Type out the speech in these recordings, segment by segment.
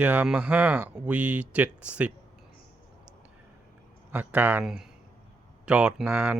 ยามาฮ่า V เจ็ดสิบอาการ จอดนาน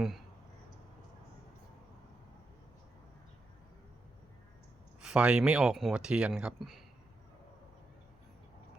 ไฟไม่ออกหัวเทียนครับ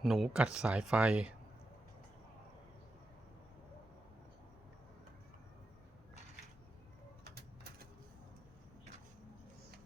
หนูกัดสายไฟ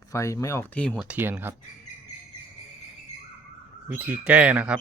ไฟไม่ออกที่หัวเทียนครับ วิธีแก้นะครับ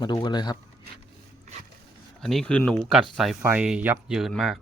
มาดูกันเลยครับ อันนี้คือหนูกัดสายไฟยับเยินมาก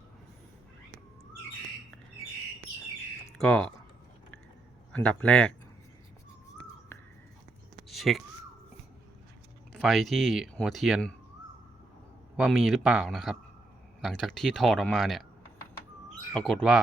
ก็อันดับแรก เช็ค ไฟที่หัวเทียน ว่ามีหรือเปล่านะครับ หลังจากที่ถอดออกมาเนี่ย ปรากฏว่า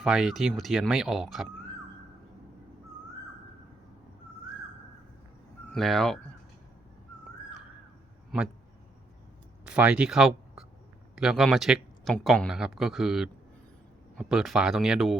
ไฟที่หัวเทียนไม่ออกครับ แล้วมาไฟที่เข้า แล้วก็มาเช็คตรงกล่องนะครับ ก็คือมาเปิดฝาตรงนี้ดู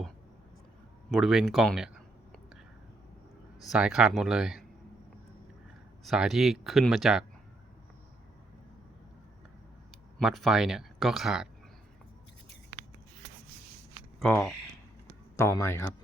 บริเวณกล่องเนี่ย สายขาดหมดเลย สายที่ขึ้นมาจาก มัดไฟเนี่ยก็ขาด ก็ ต่อใหม่ครับ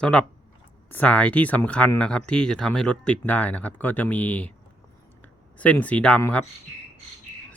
สำหรับสายที่สำคัญนะครับ ที่จะทำให้รถติดได้นะครับ ก็จะมีเส้นสีดำครับ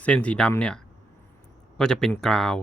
เส้นสีดำเนี่ยก็จะเป็นกราว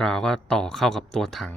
กราวก็ต่อเข้ากับตัวถัง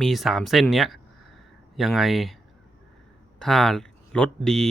มีสามเส้นเนี้ยยังไงถ้ารถดี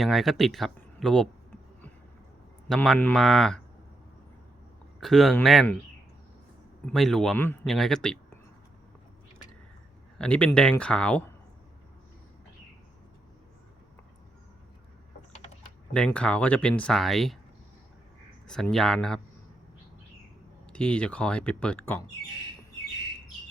ยังไงก็ติดครับ ระบบน้ำมันมา เครื่องแน่น ไม่หลวม ยังไงก็ติด อันนี้เป็นแดงขาว แดงขาวก็จะเป็นสายสัญญาณนะครับ ที่จะคอยให้ไปเปิดกล่อง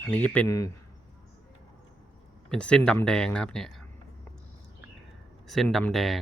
อันนี้จะเป็น เป็นเส้นดำแดงนะครับเนี่ย เส้นดำแดง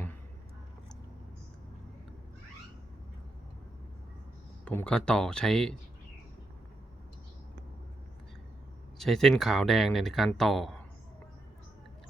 ผมก็ต่อใช้ ใช้เส้นขาวแดงเนี่ยในการต่อ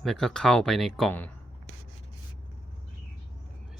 แล้วก็เข้าไปในกล่อง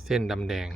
เส้นดำแดง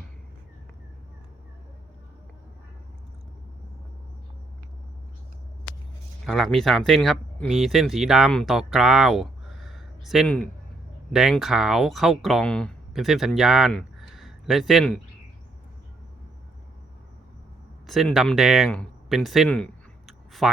หลักๆมี 3 เส้นครับ มีเส้นสีดำต่อกราว เส้นแดงขาวเข้ากล่องเป็นเส้นสัญญาณ และเส้น เส้นดำแดงเป็นเส้นไฟ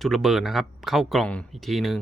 จุดระเบิดนะครับ เข้ากล่องอีกทีหนึ่ง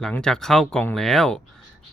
หลังจากเข้ากล่องแล้ว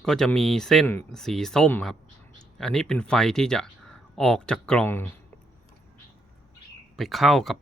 ก็จะมีเส้นสีส้มครับ อันนี้เป็นไฟที่จะออกจากกล่อง ไปเข้ากับ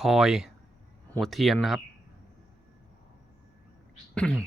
คอยหัวเทียนนะครับ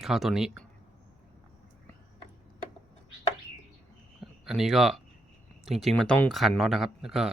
เข้าตัวนี้ อันนี้ก็ จริง ๆ มันต้องขันน็อตนะครับ แล้วก็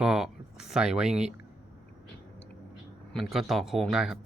ก็ใส่ไว้อย่างนี้ มันก็ต่อโค้งได้ครับ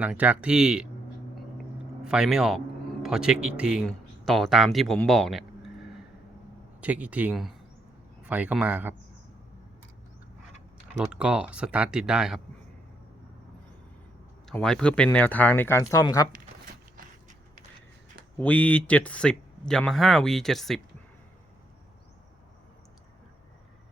หลังจากที่ไฟไม่ออก พอเช็คอีกทีต่อตามที่ผมบอกเนี่ย เช็คอีกทีไฟก็มาครับ รถก็สตาร์ทติดได้ครับ เอาไว้เพื่อเป็นแนวทางในการซ่อมครับ V 7 0 Yamaha V 7 0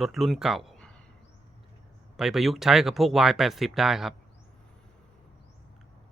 รถรุ่นเก่า ไปประยุกต์ใช้กับพวก Y 8 0ได้ครับ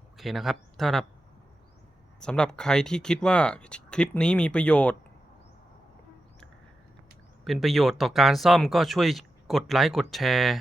โอเคนะครับถ้ารับสำหรับใครที่คิดว่าคลิปนี้มีประโยชน์ เป็นประโยชน์ต่อการซ่อมก็ช่วยกดไลค์กดแชร์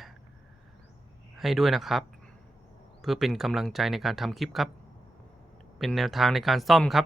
ให้ด้วยนะครับ เพื่อเป็นกำลังใจในการทำคลิปครับ เป็นแนวทางในการซ่อมครับ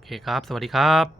โอเคครับ สวัสดีครับ